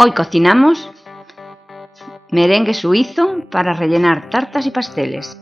Hoy cocinamos merengue suizo para rellenar tartas y pasteles.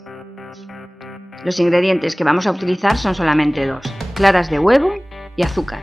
Los ingredientes que vamos a utilizar son solamente dos, claras de huevo y azúcar.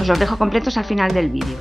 Os los dejo completos al final del vídeo.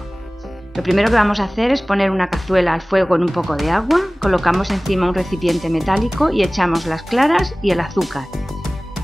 Lo primero que vamos a hacer es poner una cazuela al fuego con un poco de agua, colocamos encima un recipiente metálico y echamos las claras y el azúcar.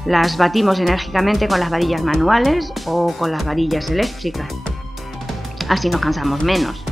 Las batimos enérgicamente con las varillas manuales o con las varillas eléctricas. Así nos cansamos menos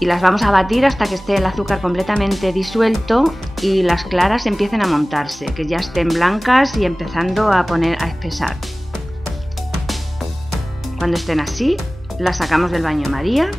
y las vamos a batir hasta que esté el azúcar completamente disuelto y las claras empiecen a montarse, que ya estén blancas y empezando a poner a espesar. Cuando estén así, las sacamos del baño María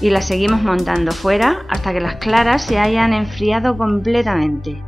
y las seguimos montando fuera hasta que las claras se hayan enfriado completamente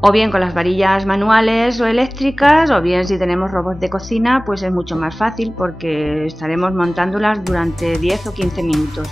o bien con las varillas manuales o eléctricas, o bien si tenemos robots de cocina, pues es mucho más fácil porque estaremos montándolas durante 10 o 15 minutos,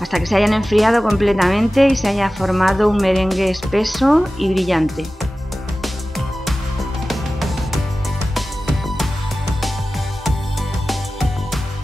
hasta que se hayan enfriado completamente y se haya formado un merengue espeso y brillante.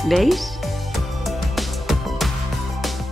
¿Veis?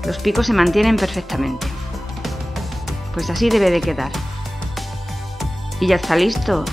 Los picos se mantienen perfectamente. Pues así debe de quedar y ya está listo.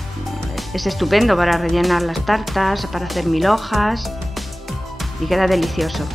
Es estupendo para rellenar las tartas, para hacer mil hojas y queda delicioso.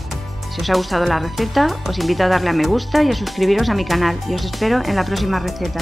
Si os ha gustado la receta, os invito a darle a me gusta y a suscribiros a mi canal y os espero en la próxima receta.